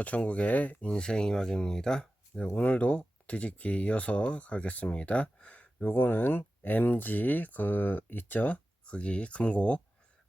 안녕하십니까 천국의 인생이막입니다. 네, 오늘도 뒤집기 이어서 가겠습니다. 요거는 MG 그 있죠? 거기 금고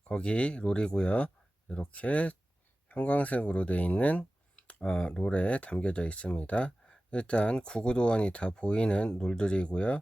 거기 롤이고요. 이렇게 형광색으로 되어 있는 어, 롤에 담겨져 있습니다. 일단 구구도안이 다 보이는 롤들이고요.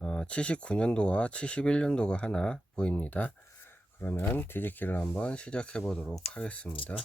어, 79년도와 71년도가 하나 보입니다. 그러면 뒤집기를 한번 시작해 보도록 하겠습니다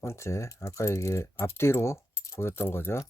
첫 번째 아까 이게 앞뒤로 보였던 거죠?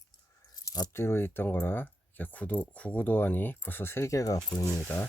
앞뒤로 있던 거라 이렇게 구도 구구도안이 벌써 세 개가 보입니다.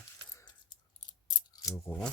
그리고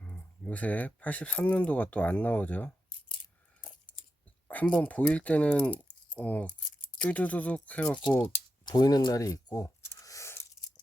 음, 요새 83년도가 또 안 나오죠? 한번 보일 때는 어 쭈두두둑 해갖고 보이는 날이 있고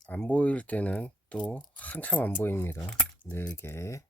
안 보일 때는 또 한참 안 보입니다. 4개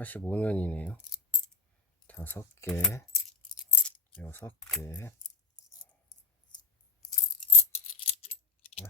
85년이네요. 다섯 개, 여섯 개.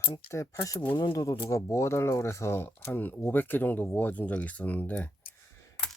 한때 85년도도 누가 모아달라고 그래서 한 500개 정도 모아준 적이 있었는데,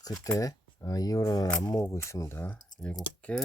그때 아, 이후로는 안 모으고 있습니다. 일곱 개,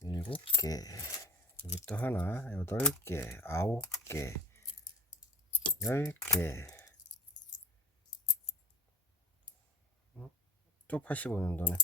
일곱 개. 여기 또 하나, 여덟 개, 아홉 개, 열 개. 음? 또 85년도네.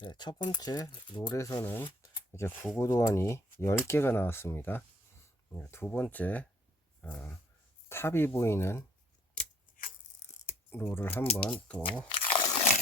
네, 첫 번째 롤에서는 이렇게 구구도안이 10개가 나왔습니다. 네, 두 번째 어, 탑이 보이는 롤을 한번 또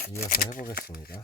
이어서 해보겠습니다.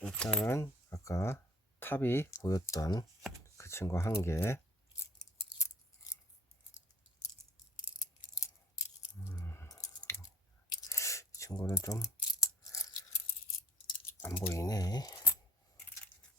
일단은 아까 탑이 보였던 그 친구 한 개. 음, 이 친구는 좀 안 보이네.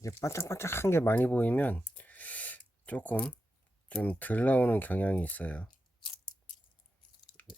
이게 반짝반짝한 게 많이 보이면 조금 좀 덜 나오는 경향이 있어요.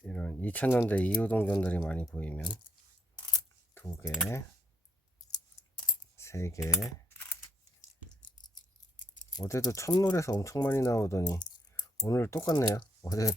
이런 2000년대 이후 동전들이 많이 보이면 두 개. 세 개. 어제도 첫놀에서 엄청 많이 나오더니 오늘 똑같네요. 어제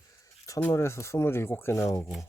첫놀에서 27개 나오고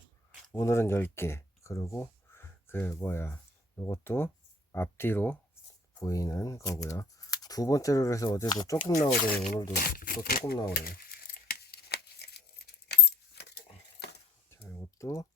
오늘은 10개. 그리고 그 뭐야 이것도 앞뒤로 보이는 거고요. 두 번째로 해서 어제도 조금 나오더니 오늘도 또 조금 나오네요. 자, 이것도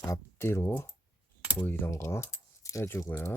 앞뒤로 보이던 거 빼주고요.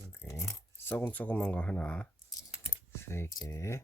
여기 썩음썩음한 거 하나 세 개.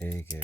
네 개.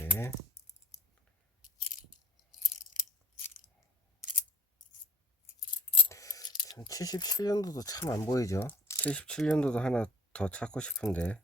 참 77년도도 참 안 보이죠? 77년도도 하나 더 찾고 싶은데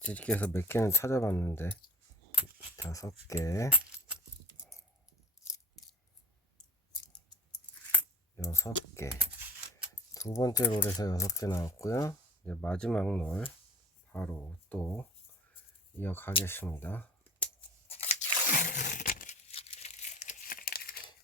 뒤집기에서 몇 개는 찾아봤는데 다섯 개 여섯 개. 두 번째 롤에서 여섯 개 나왔고요. 이제 마지막 롤 바로 또 이어가겠습니다.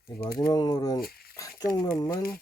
이 마지막 롤은 한쪽 면만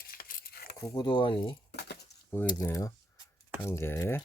구구도안이 보이네요. 한 개.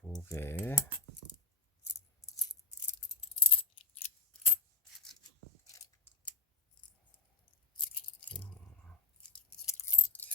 두 개.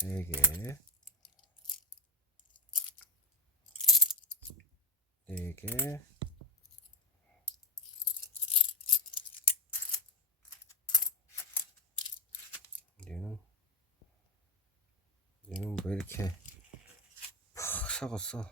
세 개, 네 개, 얘는 얘는 왜 이렇게 푹 썩었어?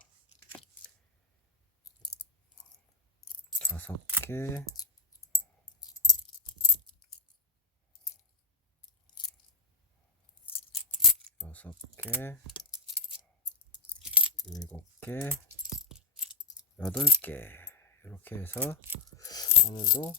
다섯 개. 여섯 개, 일곱 개, 여덟 개 이렇게 해서 오늘도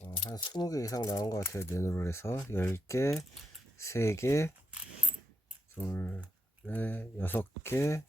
어, 한 20개 이상 나온 것 같아요. 내노롤에서 10개, 3개, 둘, 넷, 6개,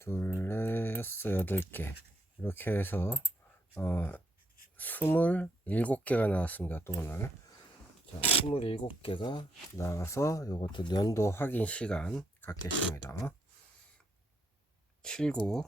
둘, 넷, 여섯, 여덟 개 이렇게 해서 어, 27개가 나왔습니다. 또 오늘 자, 27개가 나와서 이것도 연도 확인 시간 갖겠습니다. 79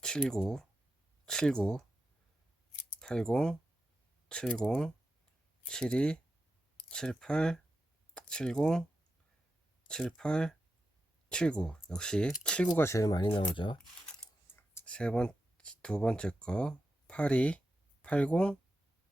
79 79 80 70 72 78 70 78 79 역시 79가 제일 많이 나오죠. 세 번 두 번째 거 82 80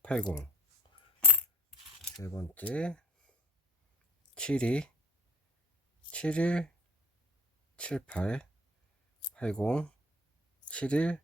80 세 번째 72 71 78 80 71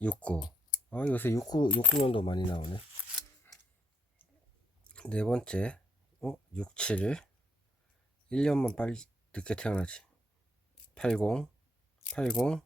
69 아, 요새 69, 69년도 많이 나오네. 네 번째, 어, 67. 1년만 빨리 늦게 태어나지. 80, 80,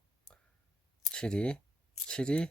72, 72,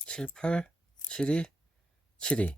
78, 72, 72.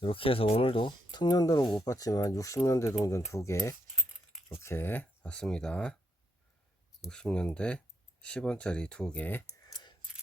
이렇게 해서 오늘도 특년도는 못 봤지만 60년대 동전 두 개 이렇게 봤습니다. 60년대 10원짜리 두 개.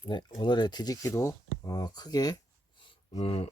네, 오늘의 뒤집기도 어, 크게 음,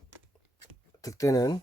득대는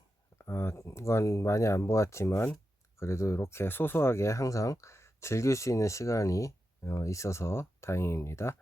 어, 건 많이 안 보았지만 그래도 이렇게 소소하게 항상 즐길 수 있는 시간이 어, 있어서 다행입니다.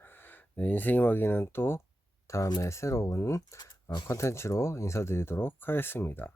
네, 인생이 먹이는 또 다음에 새로운 어, 컨텐츠로 인사드리도록 하겠습니다.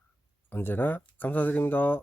언제나 감사드립니다.